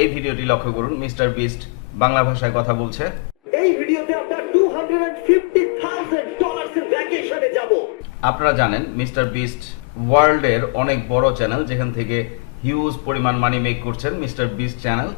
এই ভিডিওটি লক্ষ্য করুন মিস্টার বিস্ট বাংলা ভাষায় কথা বলছে। এই ভিডিওতে আমরা two hundred fifty thousand dollars এর ভ্যাকেশনে যাব। আপনারা জানেন মিস্টার বিস্ট ওয়ার্ল্ডের অনেক বড় চ্যানেল যেখান থেকে হিউজ পরিমাণ মানি মেক করছেন mister Beast channel.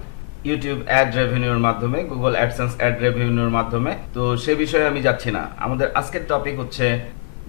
YouTube ad রেভিনিউর মাধ্যমে গুগল অ্যাডসেন্স অ্যাড রেভিনিউর মাধ্যমে। তো সে বিষয়ে আমি যাচ্ছি না। আমাদের আজকের টপিক হচ্ছে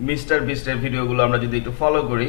মিস্টার বিস্টের ভিডিওগুলো আমরা যদি একটু ফলো করি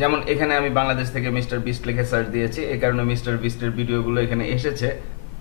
যেমন এখানে আমি বাংলাদেশ থেকে মিস্টার বিস্ট লিখে সার্চ দিয়েছি এই কারণে মিস্টার বিস্টের ভিডিওগুলো এখানে এসেছে।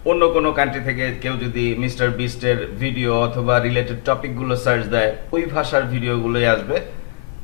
অন্য কোনো কান্ট্রি থেকে কেউ যদি মিস্টার বিস্টের ভিডিও অথবা রিলেটেড টপিকগুলো সার্চ দেয়, ওই ভাষার ভিডিওগুলোই আসবে।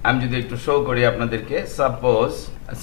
আমি যদি একটু শো করি আপনাদেরকে সাপোজ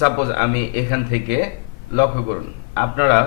সাপোজ আমি এখান থেকে লক্ষ্য করুন, আপনারা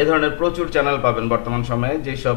এ ধরনের প্রচুর চ্যানেল পাবেন বর্তমান সময়ে, যেসব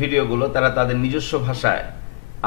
ভিডিওগুলো তারা তাদের নিজস্ব ভাষায়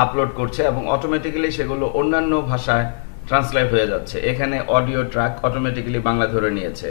আপলোড করছে এবং অটোমেটিক্যালি সেগুলো অন্যান্য ভাষায় ট্রান্সলেট হয়ে যাচ্ছে। এখানে অডিও ট্র্যাক অটোমেটিক্যালি বাংলা ধরে নিয়েছে।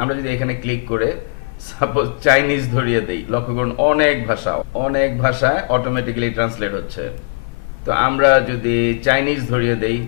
আমরা যদি এখানে ক্লিক করে সাপোজ চাইনিজ ধরিয়ে দেই, লক্ষ্য করুন, অনেক ভাষা অনেক ভাষায় অটোমেটিক্যালি ট্রান্সলেট হচ্ছে। তো আমরা যদি চাইনিজ ধরিয়ে দেই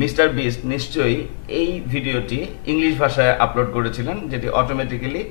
মিস্টার বিস্ট নিশ্চয়ই এই ভিডিওটি ইংলিশ ভাষায় আপলোড করেছিলেন, যেটি অটোমেটিক্যালি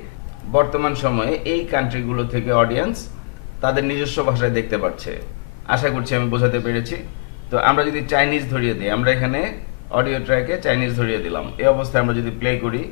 বর্তমান সময়ে এই কান্ট্রিগুলো থেকে অডিয়েন্স তাদের নিজস্ব ভাষায় দেখতে পাচ্ছে। আশা করছি আমি বোঝাতে পেরেছি। তো আমরা যদি চাইনিজ ধরিয়ে দিই, আমরা এখানে অডিও ট্র্যাকে চাইনিজ ধরিয়ে দিলাম। এই অবস্থায় আমরা যদি প্লে করি।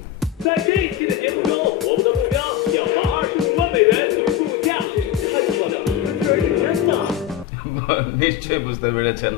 নিশ্চয়ই বুঝতে পেরেছেন।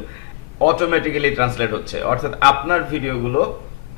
অটোমেটিক্যালি ট্রান্সলেট হচ্ছে। অর্থাৎ আপনার ভিডিওগুলো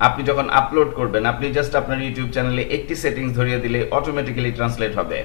আপনি যখন আপলোড করবেন, আপনি জাস্ট আপনার ইউটিউব চ্যানেলে একটি সেটিংস ধরিয়ে দিলে অটোমেটিক্যালি ট্রান্সলেট হবে।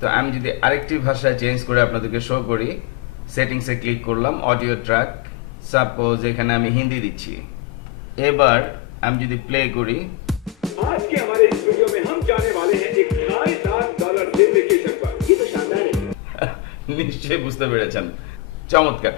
তো আমি যদি আরেকটি ভাষায় চেঞ্জ করে আপনাদেরকে শো করি। সেটিংসে ক্লিক করলাম অডিও ট্র্যাক সাপোজ এখানে আমি হিন্দি দিচ্ছি। এবার আমি যদি প্লে করি। নিশ্চয়ই বুঝতে পেরেছেন। চমৎকার।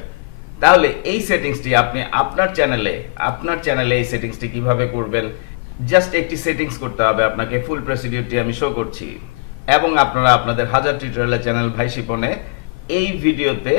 তাহলে এই সেটিংসটি আপনি আপনার চ্যানেলে আপনার চ্যানেলে এই সেটিংসটি কীভাবে করবেন? জাস্ট একটি সেটিংস করতে হবে আপনাকে ফুল প্রসিডিউরটি আমি শো করছি। এবং আপনারা আপনাদের হাজার টিউটোরিয়াল চ্যানেল ভাই শিপনে এই ভিডিওতে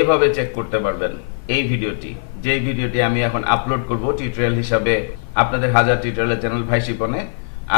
এভাবে চেক করতে পারবেন এই ভিডিওটি। যেই ভিডিওটি আমি এখন আপলোড করব টিউটোরিয়াল হিসাবে, আপনাদের হাজার টিউটোরিয়ালের চ্যানেল ভাই শিপনে,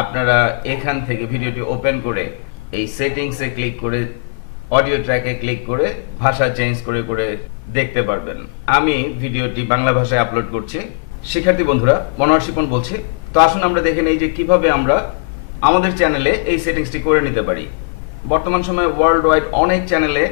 আপনারা এখান থেকে ভিডিওটি ওপেন করে এই সেটিংসে ক্লিক করে অডিও ট্র্যাকে ক্লিক করে, ভাষা চেঞ্জ করে করে দেখতে পারবেন। আমি ভিডিওটি বাংলা ভাষায় আপলোড করছি। শিক্ষার্থী বন্ধুরা, মনোহর বলছি। তো আসুন আমরা দেখে নেই যে কীভাবে আমরা আমাদের চ্যানেলে এই সেটিংসটি করে নিতে পারি। বর্তমান সময়ে ওয়ার্ল্ড ওয়াইড অনেক চ্যানেলে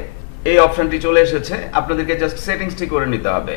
এই অপশনটি চলে এসেছে। আপনাদেরকে জাস্ট সেটিংসটি করে নিতে হবে।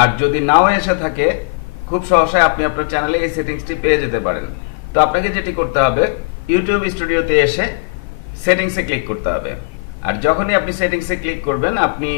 আর যদি নাও এসে থাকে, খুব সহসায় আপনি আপনার চ্যানেলে এই সেটিংসটি পেয়ে যেতে পারেন। তো আপনাকে যেটি করতে হবে ইউটিউব স্টুডিওতে এসে সেটিংসে ক্লিক করতে হবে। আর যখনই আপনি সেটিংসে ক্লিক করবেন, আপনি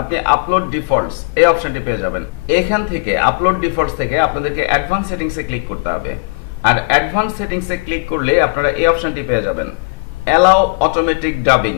আপনি আপলোড ডিফল্টস এই অপশনটি পেয়ে যাবেন। এখান থেকে আপলোড ডিফল্টস থেকে আপনাদেরকে অ্যাডভান্স সেটিংসে ক্লিক করতে হবে। আর অ্যাডভান্স সেটিংসে ক্লিক করলে আপনারা এই অপশনটি পেয়ে যাবেন। অ্যালাউ অটোমেটিক ডাবিং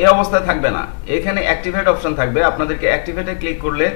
এই অবস্থায় থাকবে না। এখানে অ্যাক্টিভেট অপশন থাকবে। আপনাদেরকে অ্যাক্টিভেটে ক্লিক করলে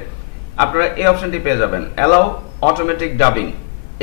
আপনারা এই অপশনটি পেয়ে যাবেন। অ্যালাউ অটোমেটিক ডাবিং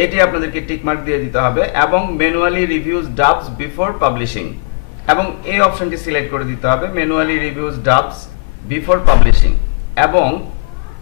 এটি আপনাদেরকে টিকমার্ক দিয়ে দিতে হবে এবং manually reviews dubs before publishing এবং এই অপশনটি সিলেক্ট করে দিতে হবে manually reviews dubs before publishing এবং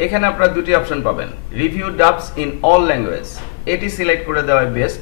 এখানে আপনারা দুটি অপশন পাবেন review dubs in all language এটি সিলেক্ট করে দেওয়াই বেস্ট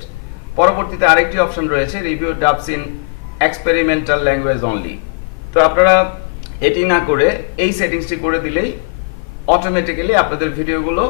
পরবর্তীতে আরেকটি অপশন রয়েছে review dubs in experimental language only তো আপনারা এটি না করে এই সেটিংসটি করে দিলেই অটোমেটিক্যালি আপনাদের ভিডিওগুলো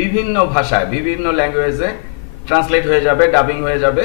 বিভিন্ন ভাষায়, বিভিন্ন ল্যাঙ্গুয়েজে ট্রান্সলেট হয়ে যাবে ডাবিং হয়ে যাবে।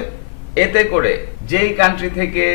এতে করে যেই কান্ট্রি থেকে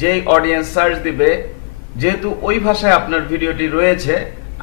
যেই অডিয়েন্স সার্চ দিবে, যেহেতু ওই ভাষায় আপনার ভিডিওটি রয়েছে,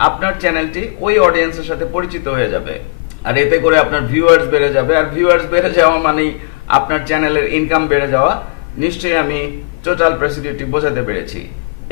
আপনার চ্যানেলটি ওই অডিয়েন্সের সাথে পরিচিত হয়ে যাবে। আর এতে করে আপনার ভিউয়ার্স বেড়ে যাবে। আর ভিউয়ার্স বেড়ে যাওয়া মানেই আপনার চ্যানেলের ইনকাম বেড়ে যাওয়া। নিশ্চয়ই আমি টোটাল প্রসিডিউরটি বোঝাতে পেরেছি।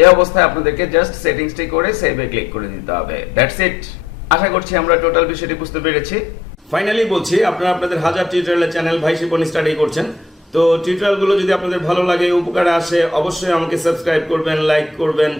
এই অবস্থায় আপনাদেরকে জাস্ট সেটিংসটি করে সেভে ক্লিক করে দিতে হবে। দ্যাটস ইট আশা করছি আমরা টোটাল বিষয়টি বুঝতে পেরেছি। ফাইনালি বলছি, আপনারা আপনাদের হাজার টিউটোরিয়ালের চ্যানেল ভাই শিপন স্টাডি করছেন। তো টিউটোরিয়ালগুলো যদি আপনাদের ভালো লাগে, উপকারে আসে, অবশ্যই আমাকে সাবস্ক্রাইব করবেন লাইক করবেন,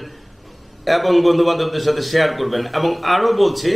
এবং বন্ধু বান্ধবদের সাথে শেয়ার করবেন। এবং আরও বলছি,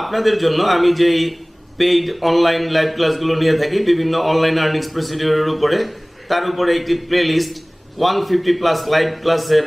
আপনাদের জন্য আমি যেই পেইড অনলাইন লাইভ ক্লাসগুলো নিয়ে থাকি, বিভিন্ন অনলাইন আর্নিংস প্রসিডিউরের উপরে, তার উপরে একটি playlist one fifty plus live ক্লাসের